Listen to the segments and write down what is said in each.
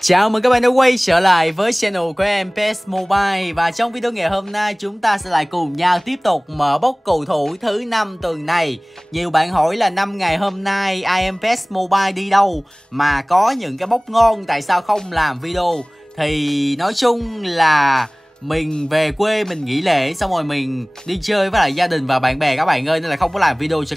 Chào mừng các bạn đã quay trở lại với channel của em PS Mobile. Và trong video ngày hôm nay, chúng ta sẽ lại cùng nhau tiếp tục mở bốc cầu thủ thứ năm tuần này. Nhiều bạn hỏi là năm ngày hôm nay IM PS Mobile đi đâu? Mà có những cái bốc ngon, tại sao không làm video? Thì nói chung là mình về quê mình nghỉ lễ, xong rồi mình đi chơi với lại gia đình và bạn bè các bạn ơi, nên là không có làm video cho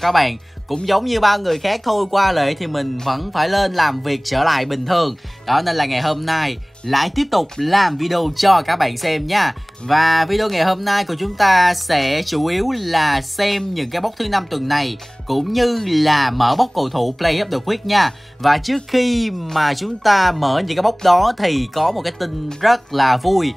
các bạn. Cũng giống như bao người khác, thôi qua lễ thì mình vẫn phải lên làm việc trở lại bình thường. Đó, nên là ngày hôm nay lại tiếp tục làm video cho các bạn xem nha. Và video ngày hôm nay của chúng ta sẽ chủ yếu là xem những cái bốc thứ năm tuần này, Cũng như là mở bốc cầu thủ Play of the Week nha. Và trước khi mà chúng ta mở những cái bốc đó thì có một cái tin rất là vui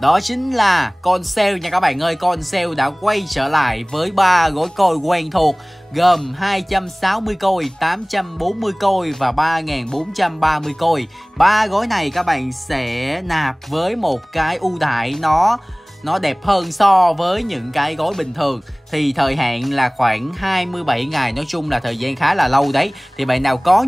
đó chính là con sale nha các bạn ơi Con sale đã quay trở lại với ba gói côi quen thuộc gồm 260 côi, 840 côi và 3430 côi. Ba gói này các bạn sẽ nạp với một cái ưu đãi nó nó đẹp hơn so với những cái gói bình thường thì thời hạn là khoảng 27 ngày nói chung là thời gian khá là lâu đấy thì bạn nào có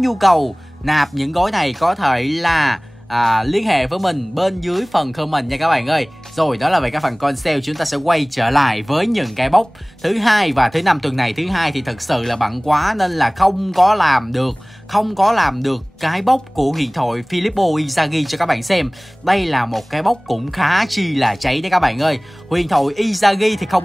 nhu cầu nạp những gói này có thể là à, liên hệ với mình bên dưới phần comment nha các bạn ơi. Rồi đó là về các phần con sale chúng ta sẽ quay trở lại với những cái bốc thứ hai và thứ năm tuần này. Thứ hai thì thật sự là bận quá nên là không có làm được không có làm được cái bốc của huyền thoại Filippo Inzaghi cho các bạn xem. Đây là một cái bốc cũng khá chi là cháy đấy các bạn ơi. Huyền thoại Inzaghi thì không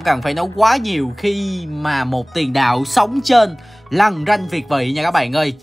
cần phải nói quá nhiều khi mà một tiền đạo sống trên lăn ranh việt vị nha các bạn ơi.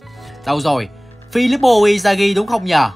Đâu rồi? Filippo Inzaghi đúng không nhờ?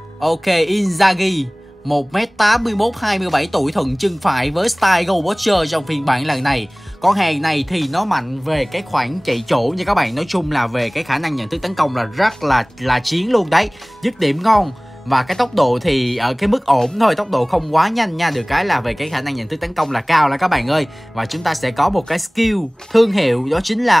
Ok, Inzaghi 1m81 27 tuổi thuận chân phải với style Go Watcher trong phiên bản lần này. Con hàng này thì nó mạnh về cái khoảng chạy chỗ nha các bạn. Nói chung là về cái khả năng nhận thức tấn công là rất là là chiến luôn đấy. Dứt điểm ngon. Và cái tốc độ thì ở cái mức ổn thôi tốc độ không quá nhanh nha. Được cái là về cái khả năng nhận thức tấn công là cao là các bạn ơi. Và chúng ta sẽ có một cái skill thương hiệu đó chính là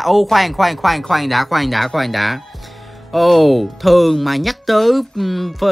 ô khoan khoan khoan khoan đã khoan đã khoan đã. Ồ, oh, thường mà nhắc tới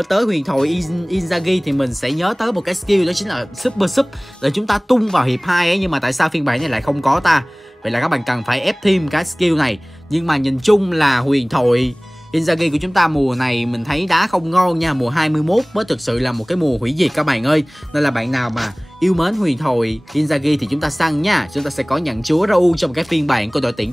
tới huyền thoại In, Inzaghi thì mình sẽ nhớ tới một cái skill đó chính là Super Sub để chúng ta tung vào hiệp 2 ấy nhưng mà tại sao phiên bản này lại không có ta? Vậy là các bạn cần phải ép thêm cái skill này. Nhưng mà nhìn chung là huyền thoại Inzaghi của chúng ta mùa này mình thấy đá không ngon nha Mùa 21 mới thực sự là một cái mùa hủy diệt các bạn ơi Nên là bạn nào mà yêu mến huyền thoại Inzaghi thì chúng ta săn nha Chúng ta sẽ có nhận chúa Raul trong cái phiên bản của đội tuyển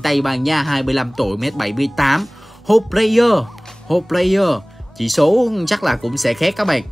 Tây Ban Nha 25 tuổi m78 Hope player. Hope player. Chỉ số chắc là cũng sẽ khác các bạn.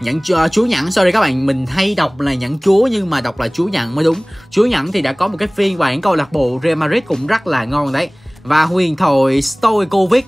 Nhẫn uh, à, chúa nhẫn sorry các bạn Mình hay đọc là nhẫn chúa nhưng mà đọc là chúa nhẫn mới đúng. Chúa nhẫn thì đã có một cái phiên bản câu lạc bộ Real Madrid cũng rất là ngon đấy. Và huyền thoại Stoikovic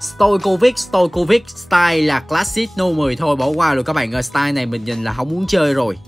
Stoikovic, Stoikovic style là classic no 10 thôi bỏ qua rồi các bạn ơi style này mình nhìn là không muốn chơi rồi.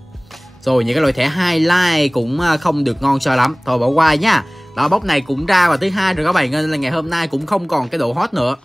Rồi những cái loại thẻ highlight cũng à, không được ngon cho lắm. Thôi bỏ qua nha đó bốc này cũng ra vào thứ hai rồi các bạn nên là ngày hôm nay cũng không còn cái độ hot nữa.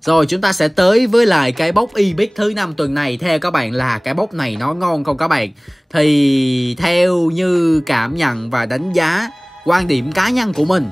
Rồi, chúng ta sẽ tới với lại cái bốc Ibic thứ năm tuần này Theo các bạn là cái bốc này nó ngon không các bạn? Thì theo như cảm nhận và đánh giá Quan điểm cá nhân của mình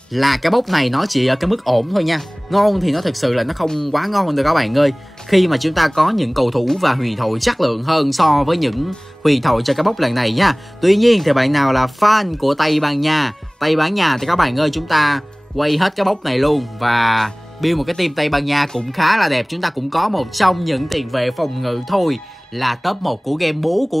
Là cái bốc này nó chỉ ở cái mức ổn thôi nha. Ngon thì nó thực sự là nó không quá ngon đâu các bạn ơi. Khi mà chúng ta có những cầu thủ và huyền thoại chất lượng hơn so với những huyền thoại cho cái bốc lần này nha Tuy nhiên thì bạn nào là fan của Tây Ban Nha, Tây Ban Nha thì các bạn ơi, chúng ta quay hết cái bốc này luôn và build một cái team Tây Ban Nha cũng khá là đẹp. Chúng ta cũng có một trong những tiền vệ phòng ngự thôi là top 1 của game, bố của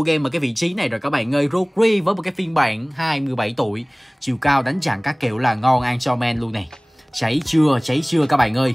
game ở cái vị trí này rồi các bạn ơi. Rodri với một cái phiên bản 27 tuổi, chiều cao đánh chặn các kiểu là ngon ăn cho men luôn này. Cháy chưa? Cháy chưa các bạn ơi?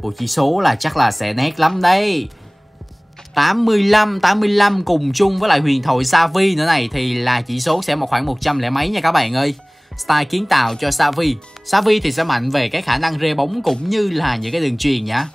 Bộ chỉ số là chắc là sẽ nét lắm đây. 85 85 cùng chung với lại huyền thoại Savi nữa này, thì là chỉ số sẽ một khoảng 100 lẻ mấy nha các bạn ơi. Style kiến tạo cho Savi. Savi thì sẽ mạnh về cái khả năng rê bóng cũng như là những cái đường truyền nhá.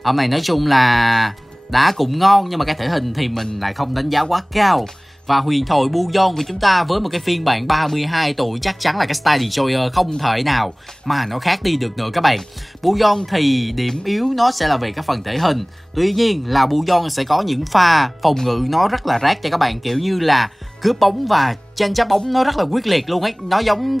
Ông này nói chung là đá cũng ngon nhưng mà cái thể hình thì mình lại không đánh giá quá cao và huyền thoại bujon của chúng ta với một cái phiên bản 32 tuổi chắc chắn là cái style destroyer không thể nào mà nó khác đi được nữa các bạn. bujon thì điểm yếu nó sẽ là về cái phần thể hình. Tuy nhiên là bujon sẽ có những pha phòng ngự nó rất là rác cho các bạn, kiểu như là cướp bóng và tranh chấp bóng nó rất là quyết liệt luôn ấy. Nó giống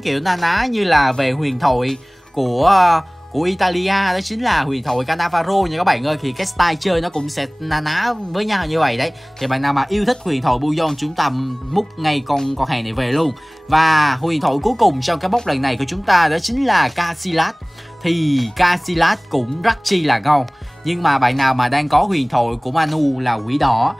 kiểu na ná như là về huyền thoại của của Italia, đó chính là huyền thoại Cannavaro nha các bạn ơi. Thì cái style chơi nó cũng sẽ na ná với nhau như vậy đấy. Thì bạn nào mà yêu thích huyền thoại Buyon chúng ta múc ngay con con hàng này về luôn. Và huyền thoại cuối cùng trong cái bốc lần này của chúng ta, đó chính là Casillas. Thì Casillas cũng rất chi là ngon. Nhưng mà bạn nào mà đang có huyền thoại của Manu là quỷ đỏ,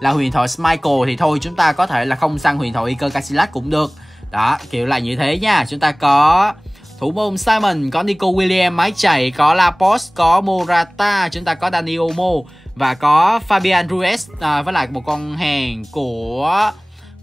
là huyền thoại Michael thì thôi, chúng ta có thể là không săn huyền thoại Iker Casillas cũng được. Đó, kiểu là như thế nha. Chúng ta có thủ môn Simon có Nico William máy chảy có Laporte có Morata chúng ta có Dani Olmo và có Fabian Ruiz à, với lại một con hàng của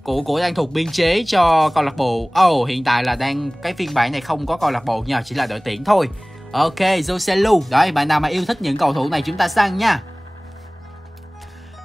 của của đang thuộc biên chế cho câu lạc bộ. Oh, hiện tại là đang cái phiên bản này không có câu lạc bộ nha, chỉ là đội tuyển thôi. Ok, Joselu. Đấy, bạn nào mà yêu thích những cầu thủ này chúng ta sang nha.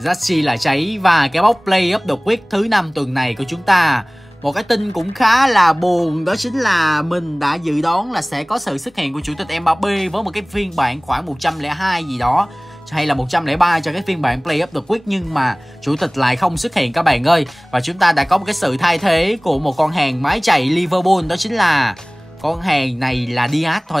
Zachi là cháy và cái bốc play up đột quyết thứ năm tuần này của chúng ta một cái tin cũng khá là buồn, đó chính là mình đã dự đoán là sẽ có sự xuất hiện của chủ tịch Mbappe với một cái phiên bản khoảng 102 gì đó, hay là 103 cho cái phiên bản Play of the Week nhưng mà chủ tịch lại không xuất hiện các bạn ơi. Và chúng ta đã có một cái sự thay thế của một con hàng máy chạy Liverpool, đó chính là con hàng này là Diaz, thôi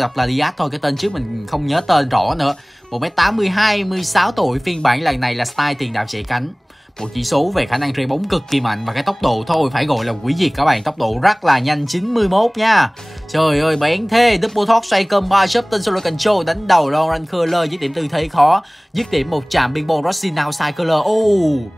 đọc là Diaz thôi, cái tên trước mình không nhớ tên rõ nữa. 1m82 16 tuổi, phiên bản lần này là style tiền đạo chạy cánh một chỉ số về khả năng rê bóng cực kỳ mạnh và cái tốc độ thôi phải gọi là quỷ diệt các bạn. Tốc độ rất là nhanh 91 nha. Trời ơi bén thế. Double talk xoay combo shop tên solo control đánh đầu Lauren Curler dứt điểm tư thế khó. Dứt điểm một chạm biên ball Rossin outside Curler oh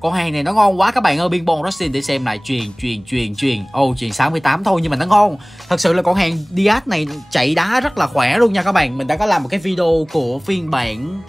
con hàng này nó ngon quá các bạn ơi. Biên bon Rossin để xem lại truyền truyền truyền truyền. Ô oh, truyền 68 thôi nhưng mà nó ngon. Thật sự là con hàng Diaz này chạy đá rất là khỏe luôn nha các bạn. Mình đã có làm một cái video của phiên bản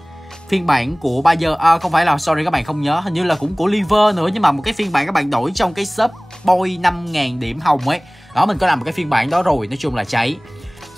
phiên bản của Bayer. À, không phải là sorry các bạn không nhớ hình như là cũng của Liver nữa nhưng mà một cái phiên bản các bạn đổi trong cái shop boy 5.000 điểm hồng ấy. Đó mình có làm một cái phiên bản đó rồi nói chung là cháy.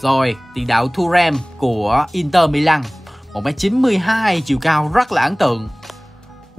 Rồi tiền đạo Thuram của Inter Milan. 1m92 chiều cao rất là ấn tượng.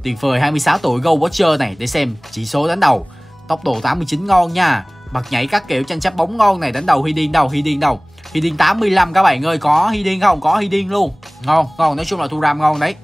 Tiền phơi 26 tuổi Go Watcher này để xem chỉ số đánh đầu. Tốc độ 89 ngon nha. Mặt nhảy các kiểu tranh chấp bóng ngon này đánh đầu Hidin đâu Hidin đâu. Hidin 85 các bạn ơi có Hidin không? Có Hidin luôn ngon ngon, nói chung là thu ram ngon đấy.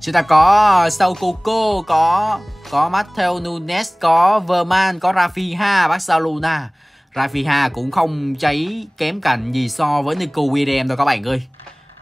Chúng ta có ờ, sau Coco có có Matteo Nunes, có Verman, có Rafinha Barcelona Rafinha cũng không cháy kém cạnh gì so với Nico Williams đâu các bạn ơi.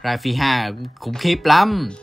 Rafinha khủng khiếp lắm.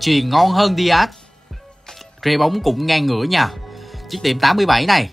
Truyền ngon hơn Diaz. Rê bóng cũng ngang ngửa nha. Chiếc điểm 87 này.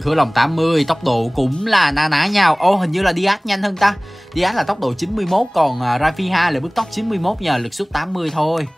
Khứa lòng 80 Tốc độ cũng là na ná nhau. Ô hình như là Diaz nhanh hơn ta. Diaz là tốc độ 91 Còn uh, là bước tốc 91 nhờ lực suất 80 thôi.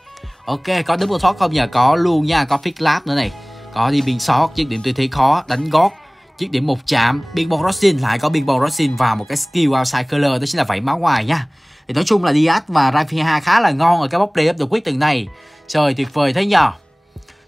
Ok có double thoát không? Nhờ Có luôn nha Có fix lap nữa này. Có đi biên sót Chiếc điểm tôi thấy khó Đánh gót Chiếc điểm một chạm. Biên ball Rossin lại có biên ball Rossin và một cái skill outside color Đó chính là vẩy máu ngoài nha. Thì nói chung là Diaz và Rafiha khá là ngon Ở cái bốc play up the quyết từng này. Trời tuyệt vời thế nhờ.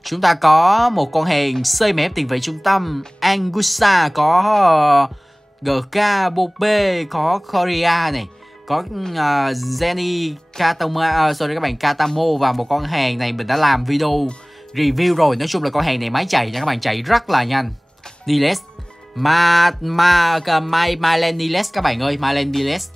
Chúng ta có một con hàng CMF tiền vệ trung tâm. Angusa Có ờ, GK Bope Có Korea này Có uh, Jenny Katama uh, Sorry các bạn Katamo Và một con hàng này mình đã làm video review rồi. Nói chung là con hàng này máy chạy nha các bạn Chạy rất là nhanh. Niles Ma Ma My Mylen Niles các bạn ơi Mylen Niles.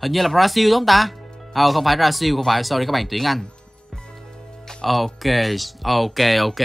Hình như là Brazil đúng không ta? Ờ không phải Brazil không phải sorry các bạn tuyển Anh. Ok, ok, ok.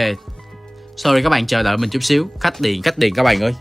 Sorry các bạn chờ đợi mình chút xíu. Khách điện, khách điện các bạn ơi.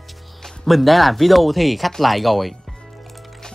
Mình đang làm video thì khách lại rồi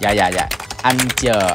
Dạ, dạ, dạ. Anh chờ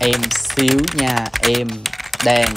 em xíu nha. Em đang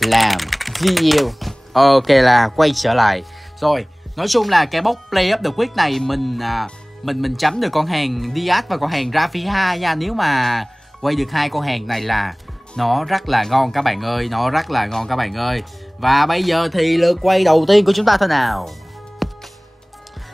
làm video. Ok là quay trở lại. Rồi, nói chung là cái box play up the quick này Mình à, mình mình chấm được con hàng Diaz và con hàng Rafinha nha. Nếu mà quay được hai con hàng này là nó rất là ngon các bạn ơi, nó rất là ngon các bạn ơi. Và bây giờ thì lượt quay đầu tiên của chúng ta thôi nào.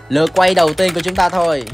Lượt quay đầu tiên của chúng ta thôi.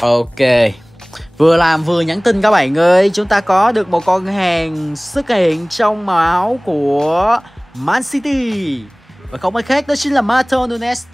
Ok. Vừa làm vừa nhắn tin các bạn ơi, chúng ta có được một con hàng xuất hiện trong màu áo của Man City. Và không ai khác đó chính là Mato Nunes.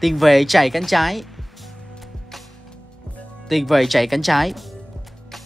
Tiền vệ chạy cánh trái. Tiền vệ chạy cánh trái.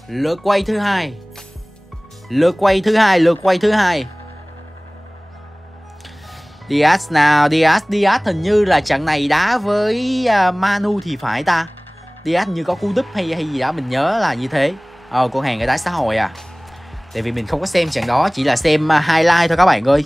Lượt quay thứ hai. Lượt quay thứ hai Lượt quay thứ hai. Diaz nào? Diaz Diaz hình như là trận này đá với uh, Manu thì phải ta. Diaz như có cú đúp hay hay gì đó mình nhớ là như thế. Ờ con hàng ở đá xã hội à. Tại vì mình không có xem trận đó Chỉ là xem à, highlight thôi các bạn ơi.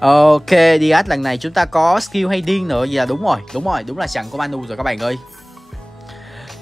Ok Diaz lần này chúng ta có skill hay điên nữa gì là đúng rồi Đúng rồi đúng là trận của Manu rồi các bạn ơi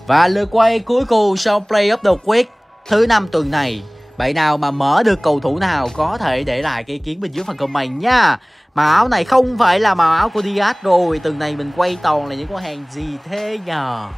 và lượt quay cuối cùng sau Play of the Week thứ năm tuần này. vậy nào mà mở được cầu thủ nào có thể để lại cái ý kiến bên dưới phần comment nha. Màu áo này không phải là màu áo của Diaz rồi Tuần này mình quay toàn là những con hàng gì thế nhờ?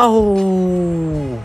Oh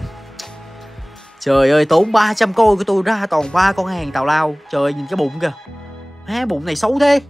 Trời ơi tốn 300 coi của tôi ra toàn ba con hàng tào lao. Trời ơi, nhìn cái bụng kìa. Má bụng này xấu thế.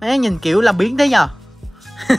Má nhìn kiểu làm biến thế nhờ.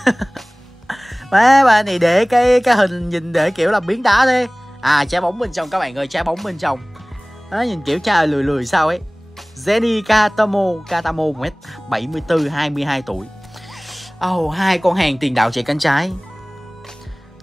Má bà này để cái cái hình nhìn để kiểu là biến đá thế. À trái bóng bên trong các bạn ơi trái bóng bên trong. Đó nhìn kiểu cha lười lười sao ấy. Jenny Katamo Katamo 1m74 22 tuổi. Oh, hai con hàng tiền đạo chạy cánh trái.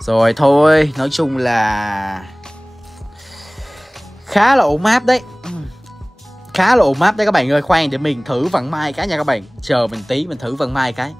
Rồi thôi Nói chung là Khá là ổn áp đấy. Khá là ổn áp đấy các bạn ơi. Khoan để mình thử vận mai cái nha các bạn. Chờ mình tí mình thử vận mai cái.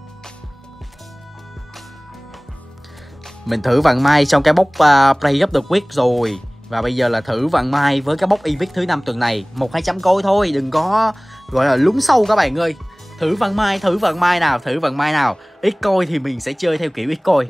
Mình thử vận mai trong cái bốc uh, Play Up The Quick rồi. Và bây giờ là thử vận mai với cái bốc Evic thứ năm tuần này. Một hai trăm coi thôi Đừng có gọi là lúng sâu các bạn ơi. Thử vận mai, thử vận mai nào, thử vận mai nào. Ít coi thì mình sẽ chơi theo kiểu ít coi.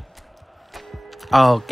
Ok.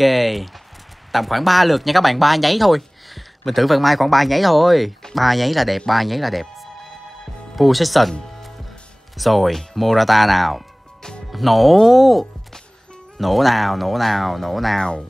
Tầm khoảng 3 lượt nha các bạn, ba nháy thôi. Mình thử vận mai khoảng 3 nháy thôi. Ba nháy là đẹp, ba nháy là đẹp. Possession. Rồi, Morata nào? Nổ. Nổ nào, nổ nào, nổ nào.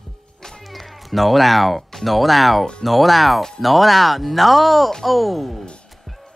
Nổ nào, nổ nào, nổ nào, nổ nào, nổ. Oh.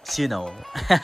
Chưa nổ.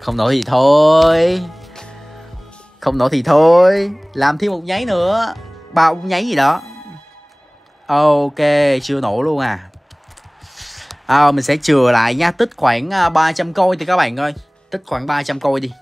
Không nổ thì thôi. Không nổ thì thôi. Làm thêm một nháy nữa. Ba ông nháy gì đó. Ok, chưa nổ luôn à. À, Mình sẽ chừa lại nha. Tích khoảng à, 300 trăm coi thì các bạn ơi. Tích khoảng 300 coi đi.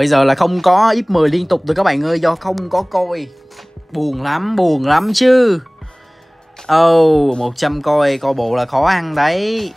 Bây giờ là không có ít 10 liên tục rồi các bạn ơi Do không có coi. Buồn lắm, buồn lắm chứ. Oh, 100 coi coi bộ là khó ăn đấy.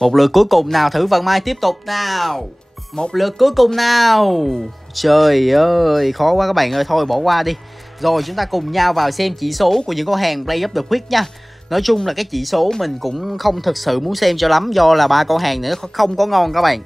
Một lượt cuối cùng nào thử vận mai tiếp tục nào. Một lượt cuối cùng nào. Trời ơi khó quá các bạn ơi Thôi bỏ qua đi. Rồi chúng ta cùng nhau vào xem chỉ số của những con hàng Play Up The Quick nha. Nói chung là cái chỉ số mình cũng không thực sự muốn xem cho lắm, Do là ba con hàng này nó không có ngon các bạn.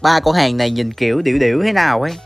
Ba con hàng này nhìn kiểu điệu điệu thế nào ấy.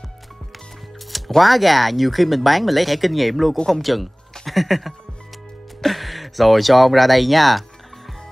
Quá gà, nhiều khi mình bán mình lấy thẻ kinh nghiệm luôn cũng không chừng. Rồi cho ông ra đây nha.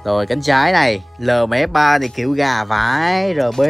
Rồi cánh trái này LMF3 thì kiểu gà vãi RB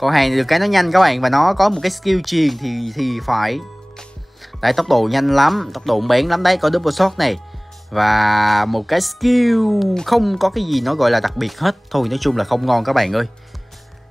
con hàng được cái nó nhanh các bạn và nó có một cái skill truyền thì thì phải đấy tốc độ nhanh lắm tốc độ bén lắm đấy có double shot này. Và một cái skill không có cái gì nó gọi là đặc biệt hết. Thôi nói chung là không ngon các bạn ơi.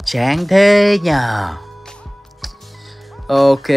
Chán thế nhờ. Ok,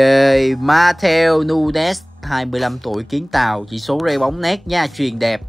Mateo Nunes 25 tuổi kiến tàu Chỉ số rê bóng nét nha, truyền đẹp.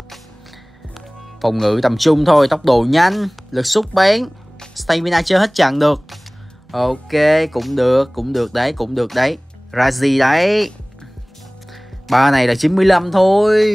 Phòng ngự tầm trung thôi Tốc độ nhanh, lực xúc bén. Stamina chưa hết chặn được. Ok, cũng được, cũng được đấy, cũng được đấy. Ra gì đấy. Ba này là 95 thôi.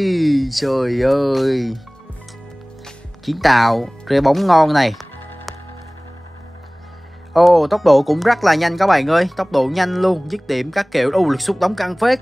Trời ơi. Chiến tàu, rê bóng ngon này. Ồ, oh, tốc độ cũng rất là nhanh các bạn ơi. Tốc độ nhanh luôn, dứt điểm các kiểu. Ồ, oh, lực sút đóng căng phết.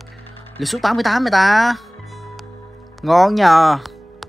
Lực sút 88 người ta. Ngon nhờ.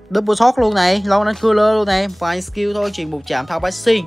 Double shot luôn này, long đánh cooler luôn này. Vài skill thôi, chuyển một chạm thao passing.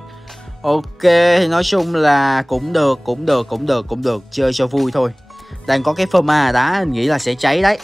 Ok, thì nói chung là cũng được, cũng được, cũng được, cũng được. Chơi cho vui thôi. Đang có cái forma đá, mình nghĩ là sẽ cháy đấy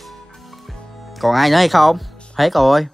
Còn ai nữa hay không? Hết rồi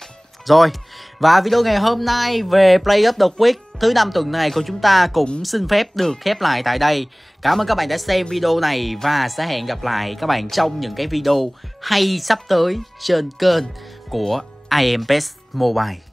Rồi, và video ngày hôm nay về Play Up The Quick thứ năm tuần này của chúng ta cũng xin phép được khép lại tại đây. Cảm ơn các bạn đã xem video này và sẽ hẹn gặp lại các bạn trong những cái video hay sắp tới trên kênh của IMPS Mobile.